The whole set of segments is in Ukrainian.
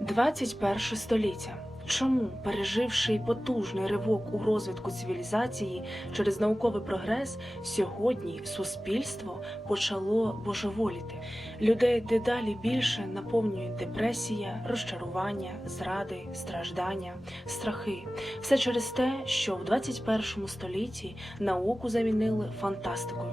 21 століття. Чому, переживши потужний ривок у розвитку цивілізації через науковий прогрес, сьогодні суспільство почало божеволіти? Людей дедалі більше наповнюють депресія, розчарування, зради, страждання, страхи. Все через те, що в 21 столітті науку замінили фантастикою.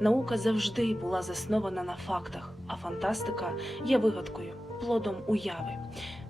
Наука завжди була заснована на фактах, а фантастика є вигадкою, плодом уяви.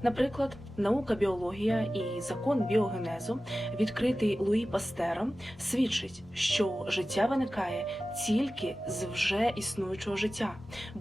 Наприклад, наука біологія і закон біогенезу, відкритий Луї Пастером, свідчить, що життя виникає тільки з вже існуючого життя.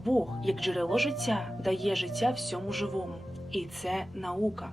Бог, як джерело життя, дає життя всьому живому. І це наука.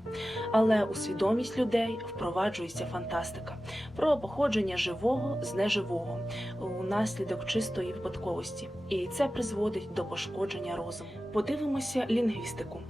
Але у свідомість людей впроваджується фантастика про походження живого з неживого унаслідок чистої випадковості, і це призводить до пошкодження розуму. Подивимося лінгвістику.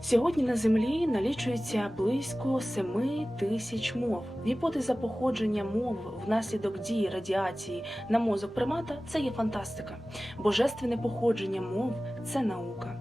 Сьогодні на землі налічується близько 7 тисяч мов. Гіпотеза походження мов внаслідок дії радіації на мозок примата це є фантастика. Божественне походження мов це наука.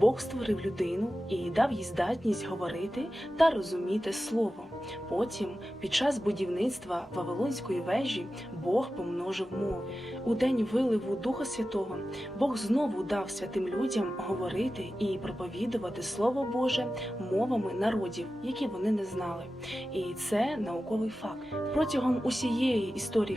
Бог створив людину і дав їй здатність говорити та розуміти слово. Потім, під час будівництва Вавилонської вежі, Бог помножив мови. У день виливу Духа Святого Бог знову дав святим людям говорити і проповідувати Слово Боже мовами народів, які вони не знали. І це науковий факт. Протягом усієї історії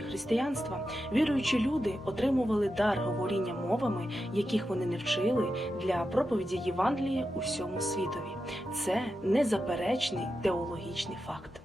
християнства віруючі люди отримували дар говоріння мовами, яких вони не вчили для проповіді Євангелія усьому світові. Це незаперечний теологічний факт.